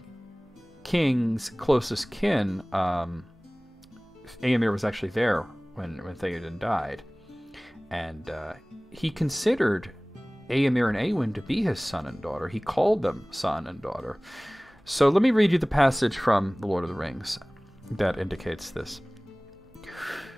king's closest kin, um, Eomer was actually there when when Theoden died, and uh, he considered Eomer and Eowyn to be his son and daughter. He called them son and daughter. So let me read you the passage from The Lord of the Rings that indicates this.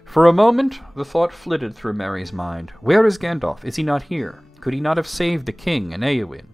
For a moment, the thought flitted through Merry's mind Where is Gandalf? Is he not here? Could he not have saved the king and Eowyn?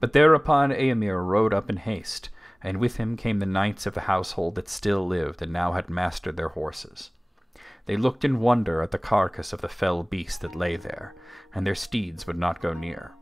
But thereupon Eomer rode up in haste, and with him came the knights of the household that still lived and now had mastered their horses. They looked in wonder at the carcass of the fell beast that lay there, and their steeds would not go near.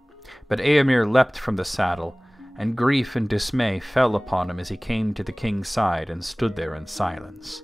But Eomer leapt from the saddle and grief and dismay fell upon him as he came to the king's side and stood there in silence.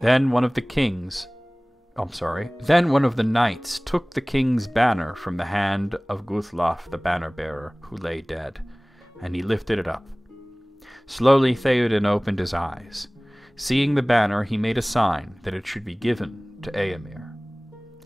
Then one of the kings, I'm sorry, then one of the knights took the king's banner from the hand of Guthlaf the banner bearer, who lay dead, and he lifted it up, Slowly Theoden opened his eyes. Seeing the banner, he made a sign that it should be given to Eomer.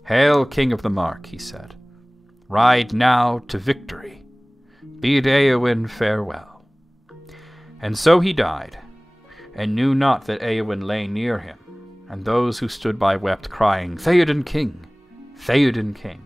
Hail, King of the Mark, he said. Ride now to victory. Bid Eowyn farewell. And so he died, and knew not that Eowyn lay near him, and those who stood by wept, crying, Theoden King, Theoden King.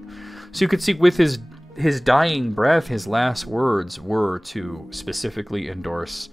So you could see with his his dying breath, his last words were to specifically endorse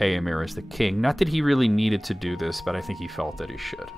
Eomer as the king. Not that he really needed to do this, but I think he felt that he should.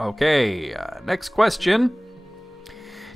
Okay, uh, next question.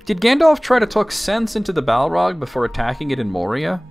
Did Gandalf try to talk sense into the Balrog before attacking it in Moria?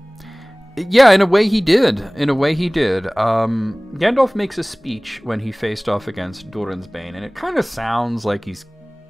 Yeah, in a way he did. In a way he did. Um, Gandalf makes a speech when he faced off against Durin's Bane, and it kind of sounds like he's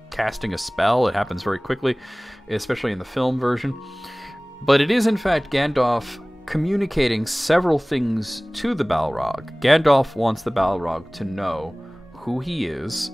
casting a spell. It happens very quickly, especially in the film version. But it is, in fact, Gandalf communicating several things to the Balrog. Gandalf wants the Balrog to know who he is,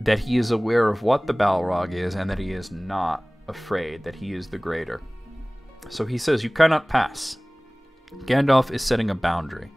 that he is aware of what the Balrog is, and that he is not afraid, that he is the greater. So he says, You cannot pass. Gandalf is setting a boundary.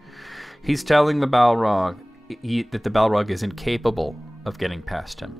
He's telling the Balrog he, that the Balrog is incapable of getting past him.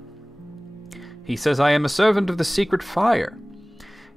He says, I am a servant of the secret fire.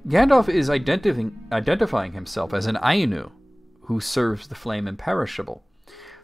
Gandalf is identifying, identifying himself as an Ainu who serves the flame imperishable,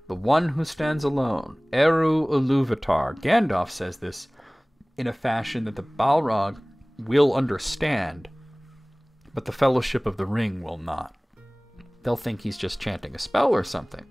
the one who stands alone, Eru Iluvatar. Gandalf says this in a fashion that the Balrog will understand, but the Fellowship of the Ring will not. They'll think he's just chanting a spell or something.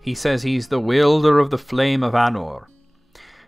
He says he's the wielder of the flame of Anor.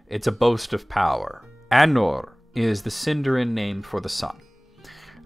It's a boast of power. Anor is the Sindarin name for the sun.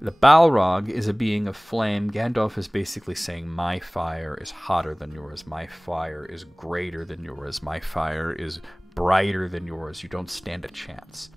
The Balrog is a being of flame. Gandalf is basically saying, My fire is hotter than yours. My fire is greater than yours. My fire is brighter than yours. You don't stand a chance.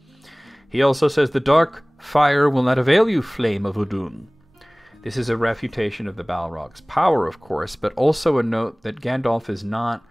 He also says, The dark fire will not avail you, flame of Udun. This is a refutation of the Balrog's power, of course, but also a note that Gandalf is not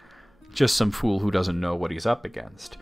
just some fool who doesn't know what he's up against.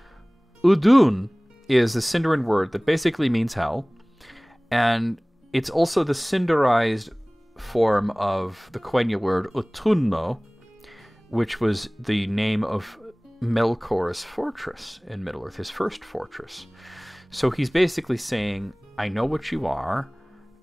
Udun is a Sindarin word that basically means hell, and it's also the Sindarized form of the Quenya word Utumno, which was the name of Melkor's fortress in Middle Earth, his first fortress. So he's basically saying, I know what you are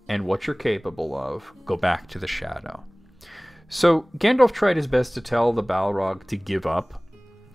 and what you're capable of. Go back to the shadow. So Gandalf tried his best to tell the Balrog to give up,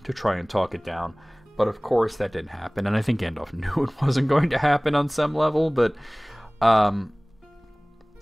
to try and talk it down. But of course, that didn't happen. And I think Gandalf knew it wasn't going to happen on some level. But um,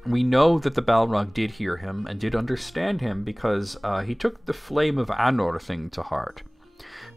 we know that the Balrog did hear him and did understand him because uh, he took the Flame of Anor thing to heart.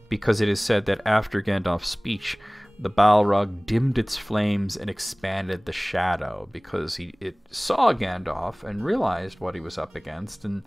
Because it is said that after Gandalf's speech, the Balrog dimmed its flames and expanded the shadow because he it saw Gandalf and realized what he was up against and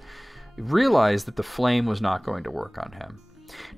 realized that the flame was not going to work on him.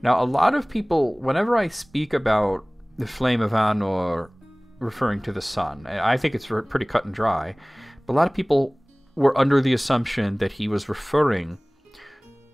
Now, a lot of people, whenever I speak about the flame of Anor referring to the sun, I think it's pretty cut and dry. But a lot of people were under the assumption that he was referring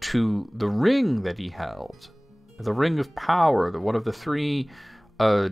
to the ring that he held, the ring of power, the one of the three uh,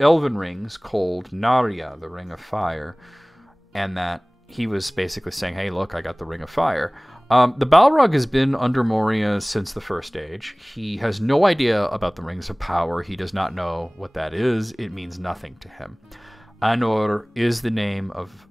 elven rings called Narya, the ring of fire, and that he was basically saying, "Hey, look, I got the ring of fire." Um, the Balrog has been under Moria since the first age. He has no idea about the rings of power. He does not know what that is. It means nothing to him. Anor is the name of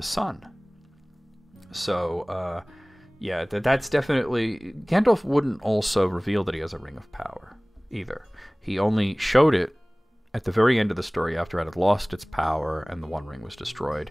the sun. So, uh, yeah, that, that's definitely. Gandalf wouldn't also reveal that he has a ring of power either. He only showed it at the very end of the story after it had lost its power and the One Ring was destroyed.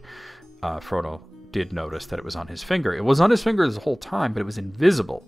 Uh, Frodo did notice that it was on his finger. It was on his finger the whole time, but it was invisible.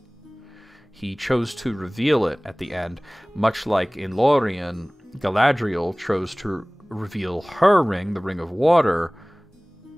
He chose to reveal it at the end, much like in Lorien, Galadriel chose to reveal her ring, the Ring of Water,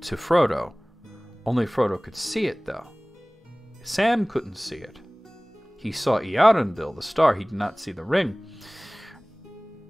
to Frodo. Only Frodo could see it, though. Sam couldn't see it. He saw Eärendil, the star. He did not see the ring.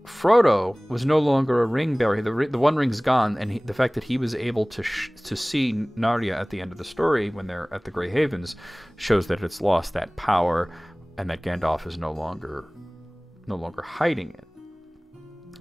Frodo was no longer a ring bearer. The, the One Ring's gone, and he, the fact that he was able to sh- to see Narya at the end of the story when they're at the Grey Havens shows that it's lost that power, and that Gandalf is no longer no longer hiding it.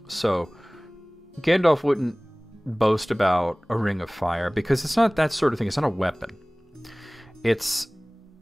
So Gandalf wouldn't boast about a ring of fire because it's not that sort of thing. It's not a weapon. It's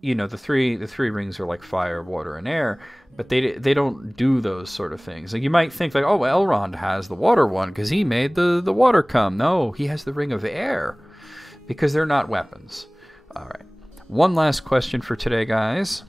you know the three the three rings are like fire, water, and air, but they they don't do those sort of things. Like you might think like, oh, Elrond has the water one because he made the the water come. No, he has the ring of air because they're not weapons. All right. One last question for today, guys.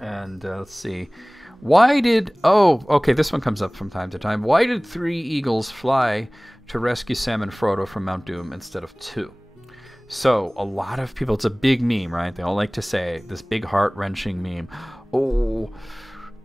And uh, let's see. Why did. Oh, okay, this one comes up from time to time. Why did three eagles fly to rescue Sam and Frodo from Mount Doom instead of two? So, a lot of people, it's a big meme, right? They all like to say this big heart wrenching meme. Oh,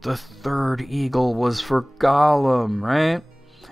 the third eagle was for Gollum, right?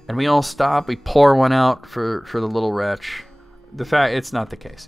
And we all stop, we pour one out for, for the little wretch. The fact, it's not the case.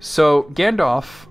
So, Gandalf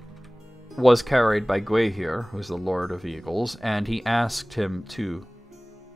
was carried by Gwaihir, who's the Lord of Eagles, and he asked him to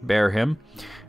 bear him,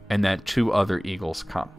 and that two other eagles come.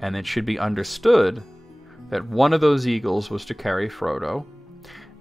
And it should be understood that one of those eagles was to carry Frodo,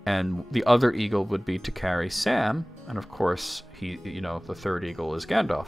and the other eagle would be to carry Sam, and of course, he, you know, the third eagle is Gandalf.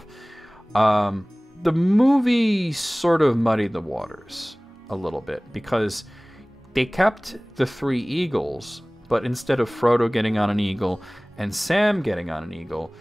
Um, the movie sort of muddied the waters a little bit because they kept the three eagles but instead of Frodo getting on an eagle and Sam getting on an eagle,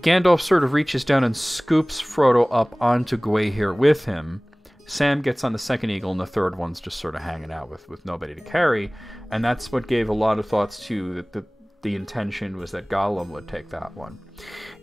Gandalf sort of reaches down and scoops Frodo up onto Gwaihir with him. Sam gets on the second eagle, and the third one's just sort of hanging out with, with nobody to carry. And that's what gave a lot of thoughts to that the, the intention was that Gollum would take that one.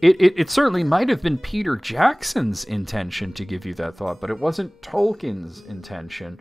It, it, it certainly might have been Peter Jackson's intention to give you that thought, but it wasn't Tolkien's intention.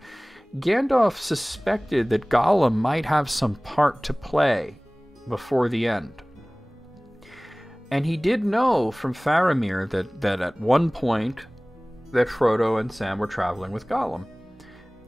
Gandalf suspected that Gollum might have some part to play before the end. And he did know from Faramir that, that at one point that Frodo and Sam were traveling with Gollum.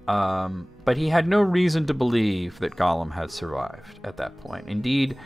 Um, but he had no reason to believe that Gollum had survived at that point. Indeed,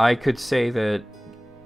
I could say that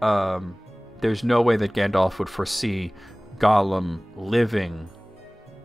um, there's no way that Gandalf would foresee Gollum living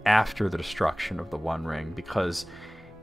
after the destruction of the One Ring because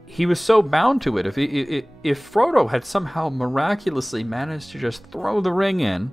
he was so bound to it. If if, if Frodo had somehow miraculously managed to just throw the ring in,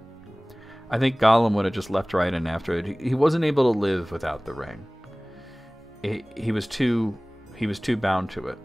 I think Gollum would have just left right in after it. He wasn't able to live without the ring. He, he was too he was too bound to it.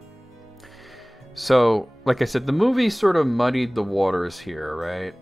So, like I said, the movie sort of muddied the waters here, right?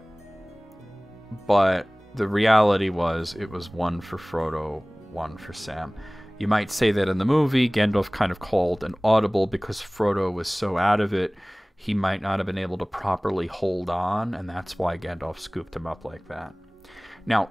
But the reality was it was one for Frodo, one for Sam. You might say that in the movie, Gandalf kind of called an audible because Frodo was so out of it, he might not have been able to properly hold on, and that's why Gandalf scooped him up like that. Now,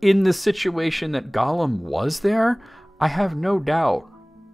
in the situation that Gollum was there, I have no doubt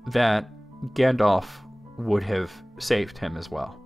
that Gandalf would have saved him as well.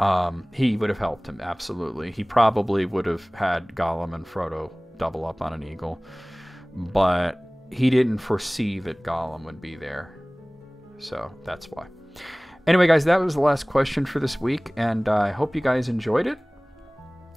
Um, he would have helped him, absolutely. He probably would have had Gollum and Frodo double up on an eagle. But he didn't foresee that Gollum would be there. So that's why. Anyway, guys, that was the last question for this week, and I hope you guys enjoyed it.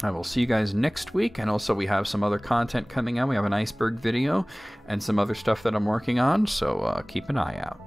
I will see you guys next week, and also we have some other content coming out. We have an iceberg video and some other stuff that I'm working on, so uh, keep an eye out.